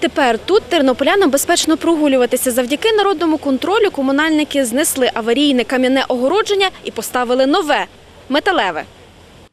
Тепер тут тернополянам безпечно прогулюватися. Завдяки народному контролю комунальники знесли аварійне кам'яне огородження і поставили нове металеве.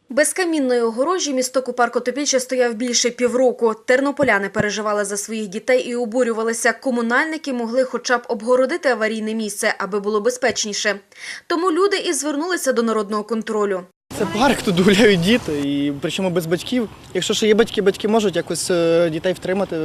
Без камінної огорожі місток у парку Топільча стояв більше півроку. Тернополяни переживали за своїх дітей і обурювалися. Комунальники могли хоча б обгородити аварійне місце, аби було безпечніше. Тому люди і звернулися до народного контролю. Це парк, тут гуляють діти, і причому без батьків. Якщо ще є батьки, батьки можуть якось е, дітей втримати.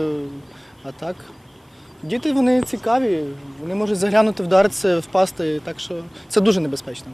А так, діти вони цікаві, вони можуть заглянути, вдаритися, впасти, так що це дуже небезпечно.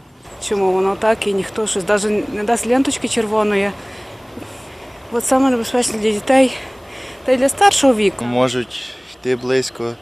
Чому воно так і ніхто щось навіть не дасть ленточки червоної. От саме небезпечно для дітей та й для старшого віку. Можуть йти близько,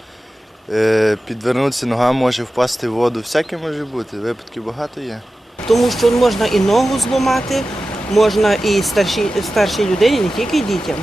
е, підвернутися, нога може впасти в воду. Всяке може бути, випадків багато є. Тому що можна і ногу зламати, можна і старшій, старшій людині, не тільки дітям.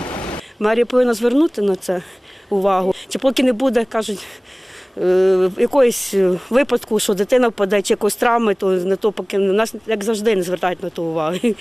Мерія повинна звернути на це увагу. Чи поки не буде, кажуть, е, якоїсь е, випадку, що дитина впаде, чи якоїсь травми, то не то поки нас, як завжди, не звертають на то уваги.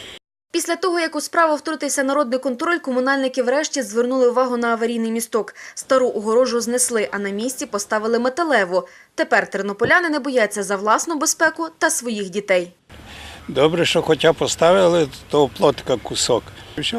Після того, як у справу втрутився народний контроль, комунальники врешті звернули увагу на аварійний місток. Стару огорожу знесли, а на місці поставили металеву. Тепер тернополяни не бояться за власну безпеку та своїх дітей. Добре, що хоча поставили того плотика кусок.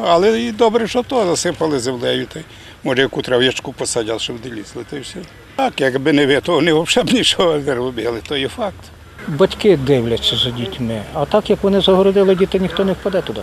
Але і добре, що то засипали землею. Та може, яку трав'ячку посадять, щоб не лізли, й все. Так, якби не ви, то вони взагалі б нічого не робили, то є факт. Батьки дивляться за дітьми, а так як вони загородили діти, ніхто не впаде туди.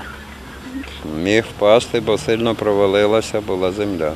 Міг впасти, бо сильно провалилася була земля.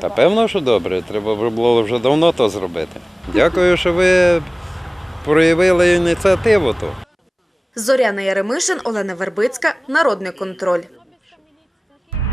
Та певно, що добре, треба було вже давно то зробити. Дякую, що ви проявили ініціативу. То. Зоряна Яремишин, Олена Вербицька, Народний контроль.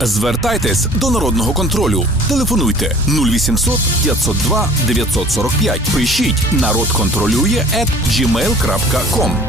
Звертайтесь до народного контролю. Телефонуйте 0800 502 945. Пишіть народ контролює at.